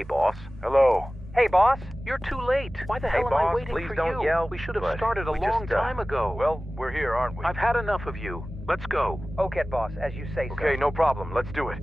Hey, boss. Hello. Hey, boss. You're too late. Why the hell Hey, am I boss, waiting please for don't you? yell, we should have started a long just, uh, time ago. Well, we're here, aren't we? I've had enough of you. Let's go. Okay, boss, as you say, Okay, no problem. Let's do it.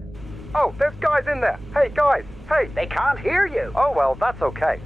Oh, there's guys in there. Hey, guys. Hey. They can't hear you. Oh, well, that's okay.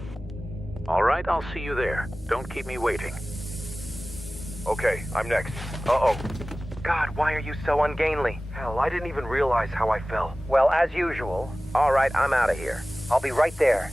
All right, I'll see you there. Don't keep me waiting. Okay, I'm next. Uh-oh. God, why are you so ungainly? Hell, I didn't even realize how I fell. Well, as usual, All right, I'm out of here. I'll be right there.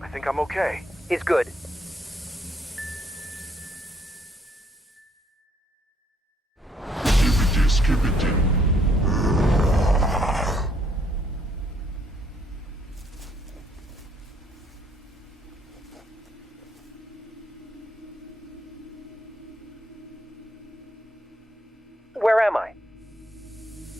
I think I'm okay. Is good.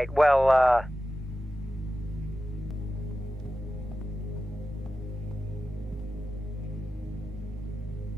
Right, well, uh.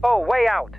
Oh, way out.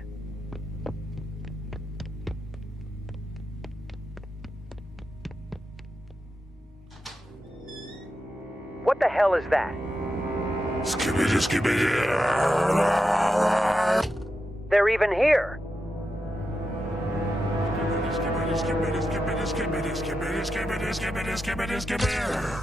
What the hell is that? They're even here.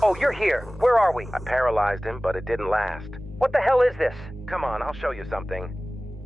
Oh, you're here. Where are we? I paralyzed him, but it didn't last. What the hell is this? Come on, I'll show you something.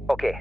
Okay.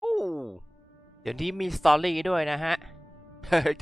โอ้เดี๋ยวนี้มีสตอรี่ด้วยนะฮะ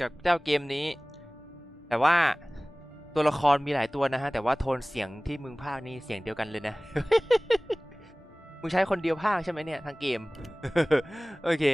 จากเจ้าเกมนี้ แต่ว่าตัวละครมีหลายตัวนะฮะ แต่ว่าโทนเสียงที่มึงพากย์นี่เสียงเดียวกันเลยนะ มึงใช้คนเดียวพากย์ใช่ไหมเนี่ยทั้งเกม โอเค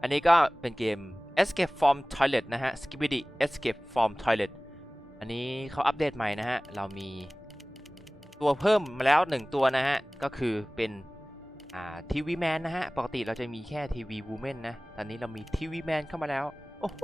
อันนี้ก็เป็นเกม Escape from Toilet นะฮะ Skibidi Escape from Toilet อันนี้เขาอัปเดตใหม่นะฮะ เรามีตัวเพิ่มมาแล้วหนึ่งตัวนะฮะ ก็คือเป็นทีวีแมนนะฮะ ปกติเราจะมีแค่ทีวีวูแมนนะ ตอนนี้เรามีทีวีแมนเข้ามาแล้ว โอ้โห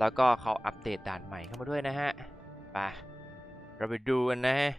แล้วก็เขาอัปเดตด่านใหม่เข้ามาด้วยนะฮะไปเราไปดูกันนะฮะ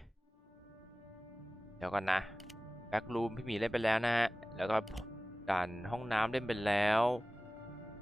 เดี๋ยวก่อนนะ แบ็กรูมพี่หมีเล่นไปแล้วนะฮะ แล้วก็ด่านห้องน้ำเล่นไปแล้ว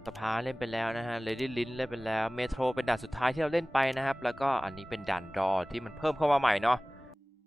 สภาเล่นไปแล้วนะฮะเลดี้ลินเล่นไปแล้วเมโทรเป็นด่านสุดท้ายที่เราเล่นไปนะครับ แล้วก็อันนี้เป็นด่านดอที่มันเพิ่มเข้ามาใหม่เนาะ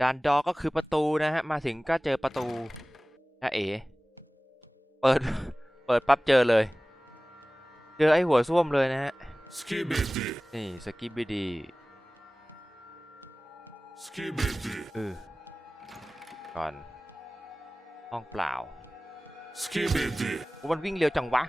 ด่านดอก็คือประตูนะฮะ มาถึงก็เจอประตูนะเอ๋เปิด เปิดปั๊บเจอเลย เจอไอ้หัวส้วมเลยนะฮะนี่สกิบบิดีเออก่อน ห้องเปล่าโอ้มันวิ่งเร็วจังวะ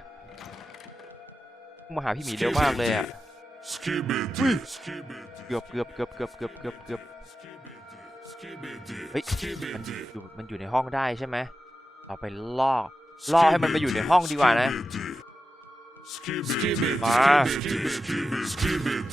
มาหาพี่หมีเร็วมากเลยอะเกือบเกือบเกือบเกือบเกือบเกือบเกือบเฮ้ยมันอยู่มันอยู่ในห้องได้ใช่ไหมเราไปล่อล่อให้มันมาอยู่ในห้องดีกว่านะมา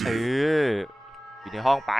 เอออยู่ในห้องไป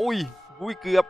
อุ้ยอุ้ยเกือบ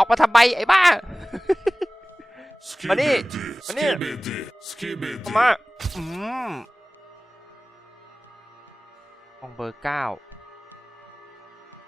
ออกมาทำไมไอ้บ้า มานี่มานี่เข้ามาอืมห้องเบอร์เก้า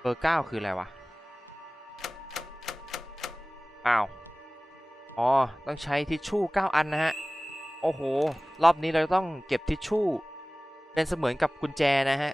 เบอร์เก้าคืออะไรวะ อ้าว อ๋อ ต้องใช้ทิชชู่เก้าอันนะฮะ โอ้โห รอบนี้เราต้องเก็บทิชชู่ เป็นเสมือนกับกุญแจนะฮะ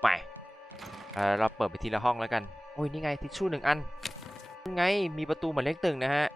ใหม่เอ่อเราเปิดไปทีละห้องแล้วกัน โอ้ย นี่ไงทิชชู่หนึ่งอันนี่ ไงมีประตูหมายเลขตึงนะฮะ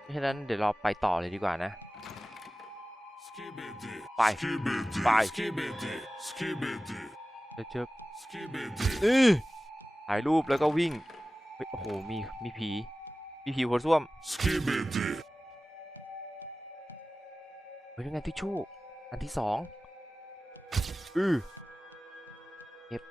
เพราะฉะนั้นเดี๋ยวเราไปต่อเลยดีกว่านะ ไป ไปเจอเจออื้อถ่ายรูปแล้วก็วิ่งเฮ้ยโอ้โหมีมีผีมีผีหัวส้วมเฮ้ยนี่ไงทิชชู่อันที่สองอือเก็บ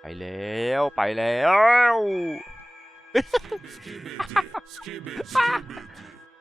ไปแล้วไปแล้ว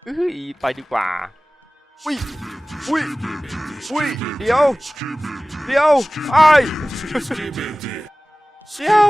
เฮ้ยไปดีกว่าอุ้ยอุ้ยอุ้ยเดี๋ยวเดี๋ยวไอ้เดี๋ยว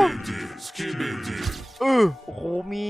เออโอ้โหมี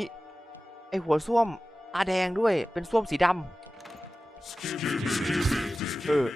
ไอหัวส้วมตาแดงด้วยเป็นส้วมสีดำเออ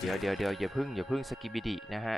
เดี๋ยวเดี๋ยวเดี๋ยวอย่าพึ่งอย่าพึ่งสกิบิดินะฮะ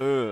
เออ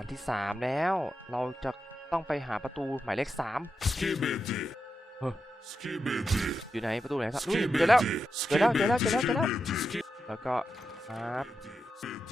อันที่สามแล้ว เราจะต้องไปหาประตูหมายเลขสามเฮ้ยอยู่ไหนประตูไหนครับนู่นเจอแล้วเจอแล้วเจอแล้วเจอแล้วเจอแล้วแล้วก็ครับ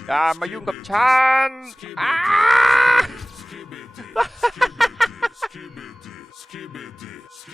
อย่ามายุ่งกับฉันอ้า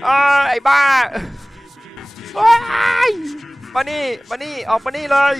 อ้าไอ้บ้าว้ายมานี่ มานี่ ออกมานี่เลย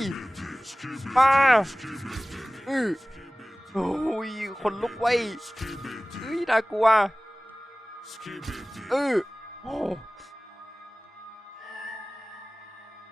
มาอือ โอ้ยคนลุกไว้เฮ้ยน่ากลัวอือโอ้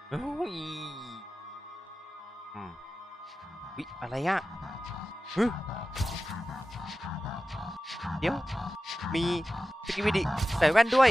โอ้ยอืมวิอะไรอะเดี๋ยว มีสกิวิดิใส่แว่นด้วย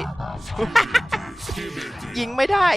ยิงไม่ได้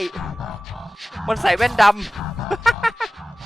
มันใส่แว่นด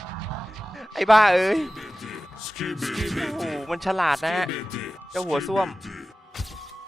ำ ไอ้บ้าเอ้ย โอ้โหมันฉลาดนะฮะเจ้าหัวส้วม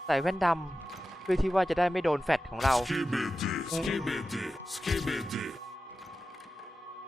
ใส่แว่นดำเพื่อที่ว่าจะได้ไม่โดนแฟดของเรา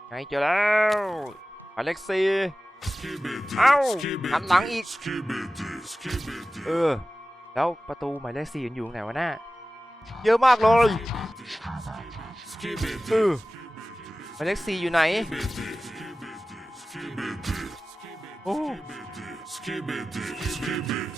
ไงเจอแล้วอเล็กซีเอ้าหันหลังอีก เออ แล้วประตูหมายเลขสี่มันอยู่ตรงไหนวะหน้า เยอะมากเลยเออหมายเลขสี่อยู่ไหน โอ้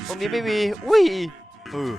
ตรงนี้ไม่มีอุ้ยเออ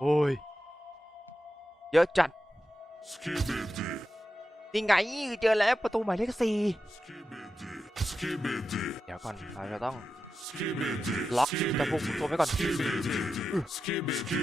โอ้ยเยอะจัดนี่ไงเจอแล้วประตูหมายเลขสี่เดี๋ยวก่อนเราจะต้องล็อกจะพวกตัวไว้ก่อน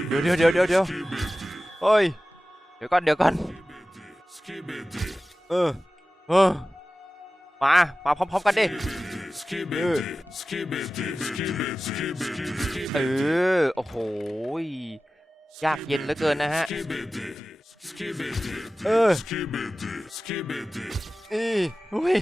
เดี๋ยวเดี๋ยวเดี๋ยวเดี๋ยวเดี๋ยวเฮ้ยเดี๋ยวก่อนเดี๋ยวก่อนเออเออมามาพร้อมๆกันดิ เออเออ โอ้โหยยากเย็นเหลือเกินนะฮะ เอออีอุ้ย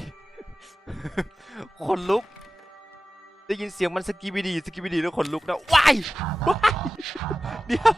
คนลุก ได้ยินเสียงมันสกีบีดีสกีบีดีแล้วขนลุกนะว้ายว้ายเดี๋ยว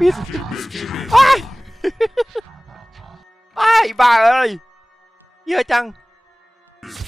ปิดว้ายว้ายบ้าเอ้ยเยอะจัง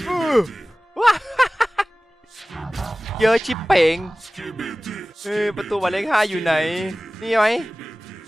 อื้อว้าย เยอะชิบเป่งเออประตูหมายเลขห้าอยู่ไหน นี่ไหม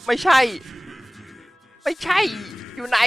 ไม่ใช่ ไม่ใช่ อยู่ไหน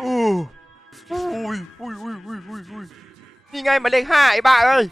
อู้อุ้ยอุ้ยอุ้ยอุ้ยอุ้ยอุ้ยนี่ไงหมายเลขห้าไอ้บ้าเอ้ย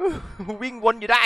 อู้วิ่งวนอยู่ได้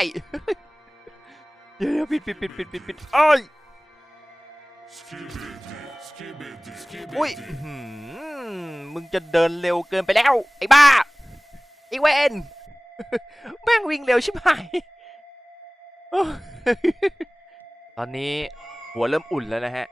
เดี๋ยวเดี๋ยวปิดปิดปิดปิดปิดปิดเอ้ยอุ้ยอื้อหือ มึงจะเดินเร็วเกินไปแล้ว ไอ้บ้าไอ้เวนแม่งวิ่งเร็วชิบหายตอนนี้หัวเริ่มอุ่นแล้วนะฮะ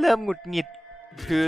เริ่มหงุดหงิด คือ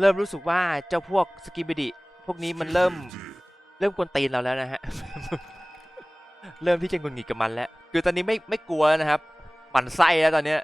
เริ่มรู้สึกว่าเจ้าพวกสกิบิดิพวกนี้มันเริ่มเริ่มกวนตีนเราแล้วนะฮะ เริ่มที่จะหงุดหงิดกับมันแล้ว คือตอนนี้ไม่ไม่กลัวนะครับ หมันไส้แล้วตอนเนี้ย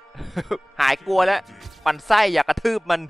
หายกลัวแล้ว มันไส้อยากกระทืบมัน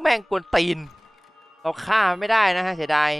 แม่งกวนตีน เราฆ่าไม่ได้นะฮะเสียดาย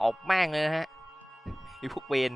ออกแม่งเลยนะฮะไอพวกเวน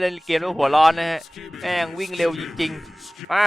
เล่นเกมแล้วหัวร้อนนะฮะแม่งวิ่งเร็วจริงๆ มา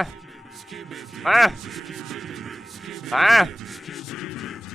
มา มา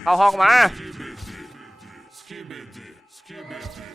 เข้าห้องมา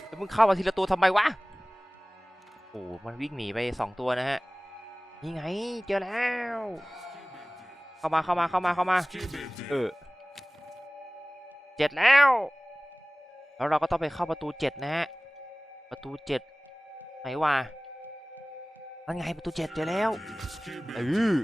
แล้วมึงเข้ามาทีละตัวทำไมวะ โอ้ มันวิ่งหนีไปสองตัวนะฮะ นี่ไง เจอแล้ว เข้ามาเข้ามาเข้ามาเข้ามาเออเจ็ดแล้ว แล้วเราก็ต้องไปเข้าประตูเจ็ดนะฮะ ประตูเจ็ดไหนวะนั่นไงประตูเจ็ดเจอแล้วเออ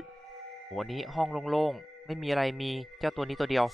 วันนี้ห้องโล่งๆ ไม่มีอะไรมีเจ้าตัวนี้ตัวเดียว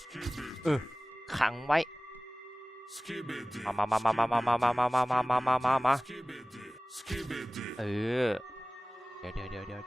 เออ ขังไว้ มามามามามามามามามามามามามามาเออ เดี๋ยวเดี๋ยวเดี๋ยวเดี๋ยว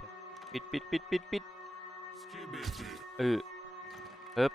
ปิดปิดปิดปิดปิดเออเอ๊บ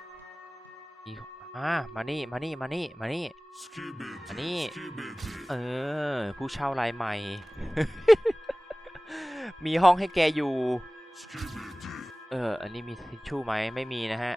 อีอ่ามานี่มานี่มานี่มานี่มานี่เออ ผู้เช่ารายใหม่ มีห้องให้แกอยู่ เออ อันนี้มีทิชชู่ไหมไม่มีนะฮะ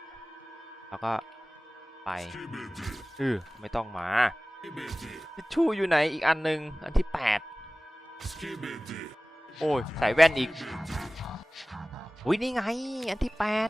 แล้วก็ไปเออไม่ต้องมาทิชชู่อยู่ไหนอีกอันหนึ่งอันที่แปด โอ้ยใส่แว่นอีกอุ้ยนี่ไง อันที่แปด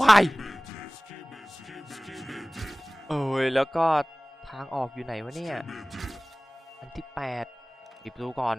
วายเอ้ยแล้วก็ทางออกอยู่ไหนวะเนี่ย อันที่แปดปิดประตูก่อน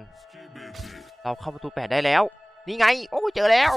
เราเข้าประตูแปดได้แล้ว นี่ไง โอ้เจอแล้ว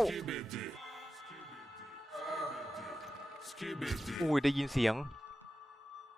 อุ้ยได้ยินเสียง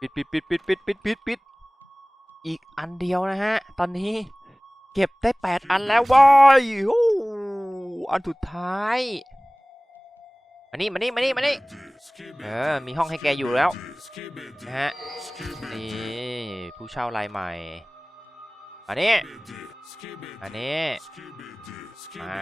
ปิดปิดปิดปิดปิดปิดปิดปิด อีกอันเดียวนะฮะ ตอนนี้เก็บได้แปดอันแล้วว้ายอันสุดท้ายมานี่มานี่มานี่มานี่เออ มีห้องให้แกอยู่แล้วนะฮะ นี่ ผู้เช่ารายใหม่มานี่มานี่มา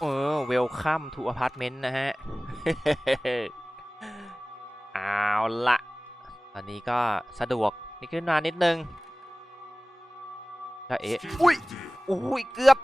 เออเวลคัมทูอพาร์ตเมนต์นะฮะ เอาละตอนนี้ก็สะดวก นี่ขึ้นมานิดนึงจะเอ๊ะอุ้ยอุ้ยเกือบ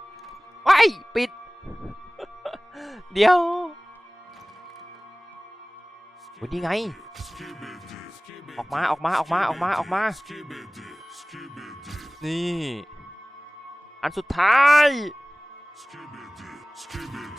ไว้ปิด เดี๋ยววันนี้ไง ออกมาออกมาออกมาออกมาออกมา นี่ อันสุดท้าย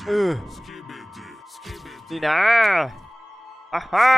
เออนี่นะอ่าฮะ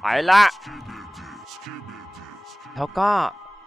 ไปละ แล้วก็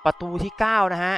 ประตูที่ 9 นะฮะ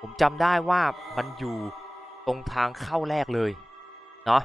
ผมจำได้ว่ามันอยู่ตรงทางเข้าแรกเลย เนาะ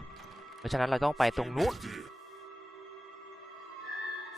เพราะฉะนั้นเราต้องไปตรงนู้น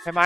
ใช่ไหม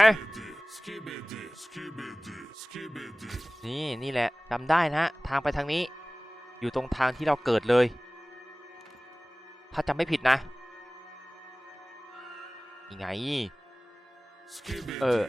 นี่นี่แหละจำได้นะฮะ ทางไปทางนี้ อยู่ตรงทางที่เราเกิดเลย ถ้าจำไม่ผิดนะยังไง เออ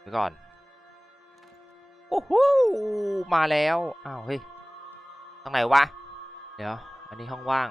เดี๋ยวก่อน อ้โหมาแล้วอ้าวเฮ้ยทางไหนวะเดี๋ยวอันนี้ห้องว่าง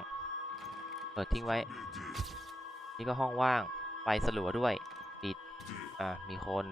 เปิดทิ้งไว้ นี่ก็ห้องว่างไฟสลัวด้วยปิดอะมีคน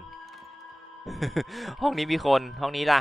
ห้องนี้มีคนห้องนี้ล่ะ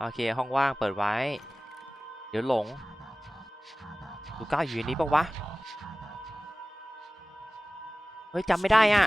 โอเคห้องว่างเปิดไว้ เดี๋ยวหลงลูก้าอยู่ในนี้ปะวะเฮ้ยจำไม่ได้อะ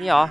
นี่เหรอ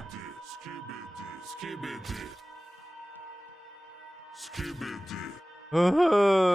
เอ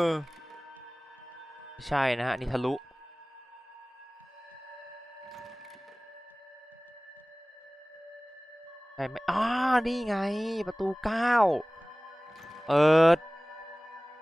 อไม่ใช่นะฮะ นี่ทะลุ ใช่ไหมอ่านี่ไง ประตูเก้าเปิด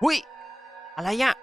หุยอะไรอะ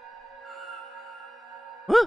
ฮะ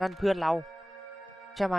นั่นเพื่อนเรา ใช่ไหม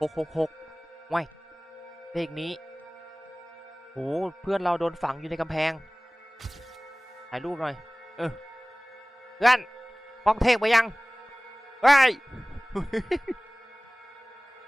หกหกหกไว้ยเลขนี้โหเพื่อนเราโดนฝังอยู่ในกำแพง ถ่ายรูปหน่อย เออเพื่อนป้องเทงไปยังไ้ย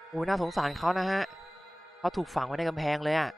โอ้ยน่าสงสารเขานะฮะเขาถูกฝังไว้ในกำแพงเลยอะ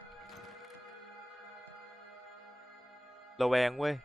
ระแวงเว้ย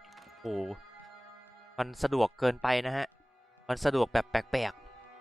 โอ้มันสะดวกเกินไปนะฮะ มันสะดวกแบบแปลก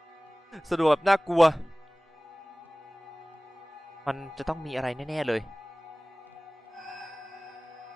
ๆ สะดวกแบบน่ากลัว มันจะต้องมีอะไรแน่ ๆ เลย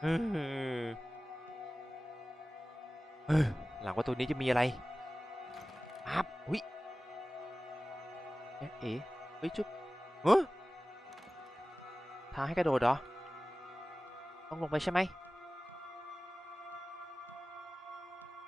อืมเออหลังประตูนี้จะมีอะไรอับอุ้ยเอ๊ะเอ๊ะเฮ้ยจุ๊บเฮ้ยทางให้กระโดดเหรอ ต้องลงไปใช่ไหม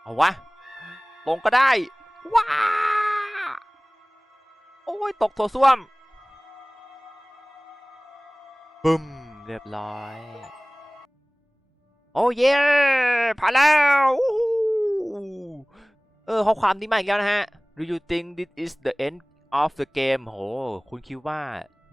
เอาวะ ลงก็ได้ ว้า โอ้ย ตกโถส้วมบึ้ม เรียบร้อย โอ้เย่ผ่านแล้วอู้หูเออข้อความนี้มาอีกแล้วนะฮะ Do you think this is the end of the game โห คุณคิดว่า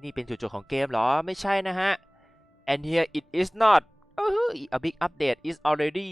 นี่เป็นจุดจบของเกมเหรอ ไม่ใช่นะฮะ and here it is not เออ a big update is already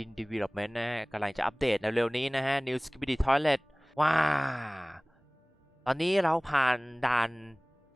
in development นะฮะกำลังจะอัปเดตเร็วๆนี้นะฮะ New Skibidi Toilet ว้า ตอนนี้เราผ่านด่าน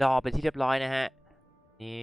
ดอเป็นที่เรียบร้อยนะฮะ นี่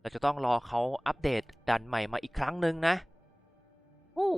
เราจะต้องรอเขาอัปเดตด่านใหม่มาอีกครั้งหนึ่งนะโอ้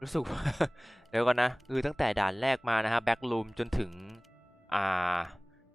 รู้สึกเดี๋ยวก่อนนะ คือตั้งแต่ด่านแรกมานะฮะแบ็กลูมจนถึง อ่า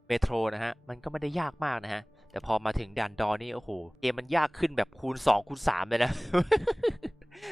เมโทรนะฮะ มันก็ไม่ได้ยากมากนะฮะ แต่พอมาถึงด่านดอนี่ โอ้โห เกมมันยากขึ้นแบบคูณ 2 คูณ 3 เลยนะ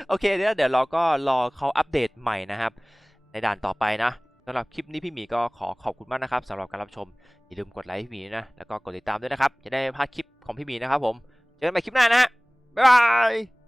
โอเคเดี๋ยวเดี๋ยวเราก็รอเขาอัปเดตใหม่นะครับ ในด่านต่อไปนะสำหรับคลิปนี้พี่หมีก็ขอขอบคุณมากนะครับสำหรับการรับชม อย่าลืมกดไลค์พี่หมีนะ แล้วก็กดติดตามด้วยนะครับ จะได้ไม่พลาดคลิปของพี่หมีนะครับผม เจอกันใหม่คลิปหน้านะฮะบ๊ายบาย